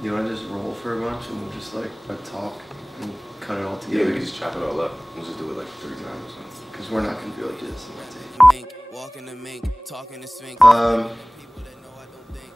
You want to just roll for a bunch and we'll just like like, talk and cut it all together? Yeah, we together? can just chop it all up. We'll just do it like three times. Because we're not gonna be able to do this in one take. Mink, walking the mink, talking to sphinx. Um,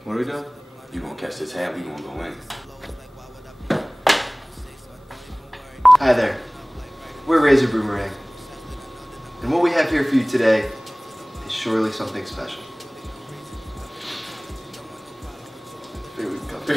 what are we doing? You gonna catch this hat, we gonna go in. Hi there. We're Razor Boomarang. And what we have here for you today is surely something special.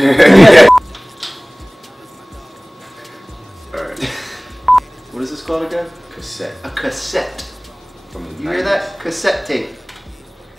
Alright. What is this called again? Cassette. A cassette. From the You hear that? Cassette tape.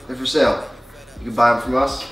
They're for sale. You can buy them from us.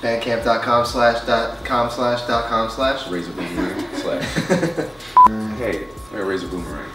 Bandcamp.com slash dot com slash dot com slash. Razor Boomarang slash. hey, we're Razor Boomarang.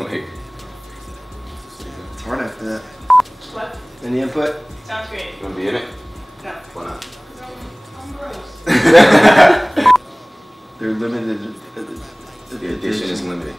Wait. It's hard after that. What? Any input? Sounds great. You wanna be in it? No. Why not? I'm, I'm gross. They're limited. The edition is limited.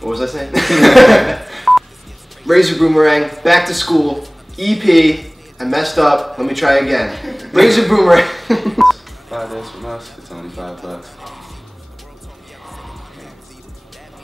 What was I saying? Razor Boomarang, Back to School, EP. I messed up. Let me try again. Razor Boomarang. Buy this from us, it's only five bucks. Okay.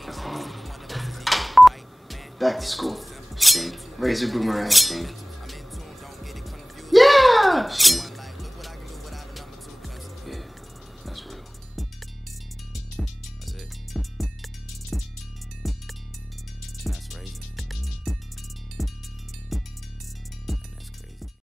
That's the one. Back to School, Stink, Razor Boomarang. stink. That's